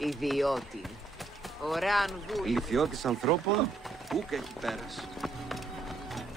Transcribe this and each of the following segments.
Ιδιώτη. Ωράν γούλ. Ηλικιώτης ανθρώπων, ούκ έχει πέρας.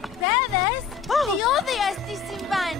Παιδες, διόδια τι συμβάν.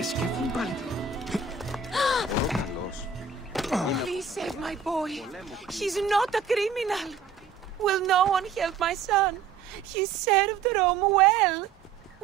Σκεφτούν πάλι. Καλός. Please save my boy. He's not a criminal. Will no one help my son? He served Rome well.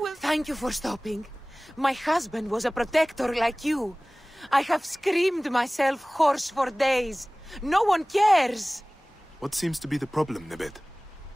Well, thank you for stopping. My husband was a protector like you. I have screamed myself hoarse for days. No one cares. What seems to be the problem, Nebet?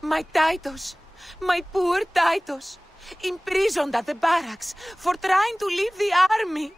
My Titus, my poor Titus, imprisoned at the barracks for trying to leave the army.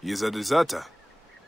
He's a deserter.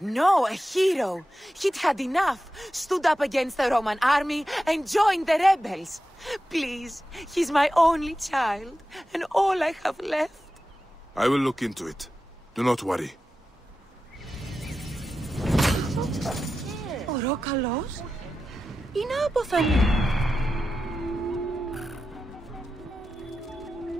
No, a hero. He'd had enough, stood up against the Roman army, and joined the rebels. Please, he's my only child, and all I have left. I will look into it. Do not worry. Ο Ρόκαλος είναι αποθανή.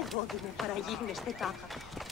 ne vodimo para jih neštetaha.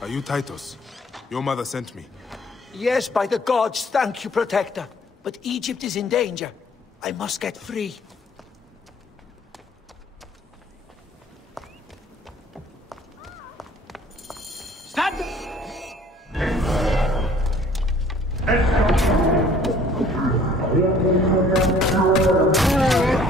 Are you Titus? Your mother sent me. Yes, by the gods, thank you, Protector. But Egypt is in danger. I must get free.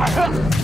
Stand!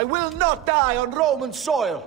I will not die on Roman soil.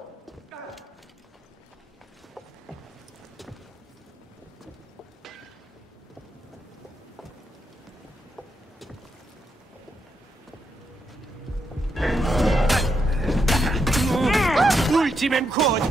Ultimem quod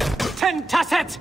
tentasset!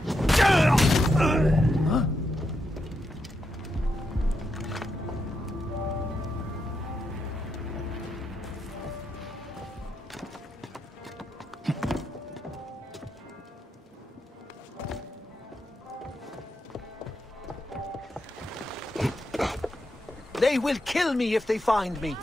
They will kill me if they find me.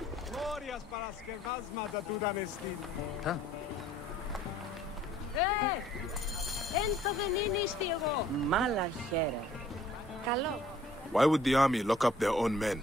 Why would the army lock up their own men?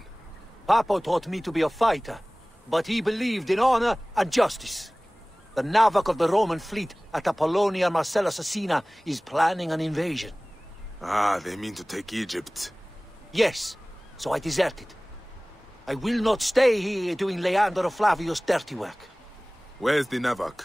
Papo taught me to be a fighter, but he believed in honor and justice. The Navarch of the Roman fleet at Apollonia Marcellus Assina is planning an invasion. Ah, they mean to take Egypt. Yes, so I deserted. I will not stay here doing Leander of Flavius dirty work. Where's the Navarch?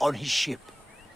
On his ship.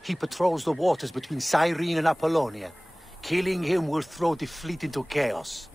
He patrols the waters between Cyrene and Apollonia. Killing him will throw the fleet into chaos.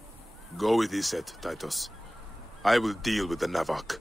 Go with Iset, Titus. I will deal with the Navarch.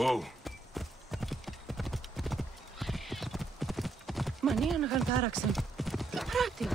Whoa. Μανίαν γαρδάραξεν. Πράτη.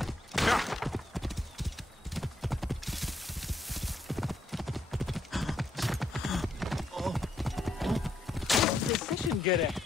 Session göre.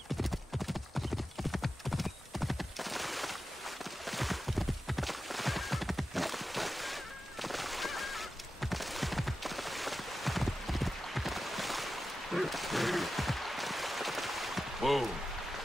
Whoa.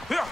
Yeah.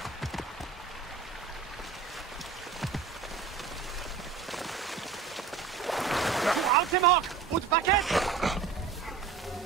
Aus dem Hock! Und Baguette!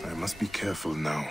I must be careful now.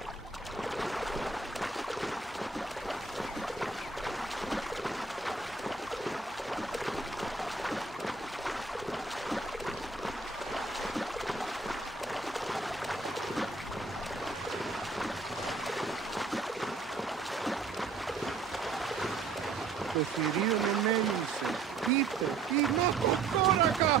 Сирионы Мэннисы, Питер и Макукорака!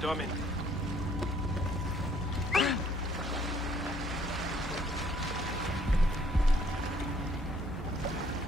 Dominic.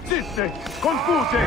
Zitte! Confute!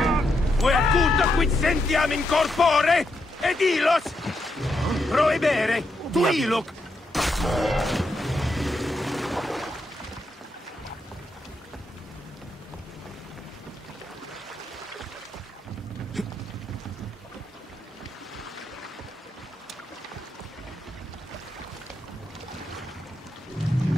Vuoi appunto qui sentiamo in corpore? Edilos! Proebere! Tuiloc!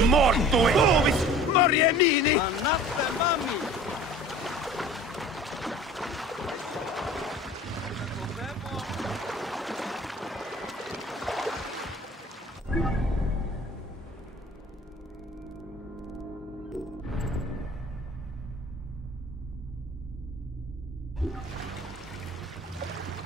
Mortui! Uvis! Mariemini! Annatte mami!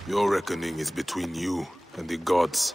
Your reckoning is between you and the gods.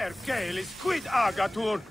Perché lis quid agatur?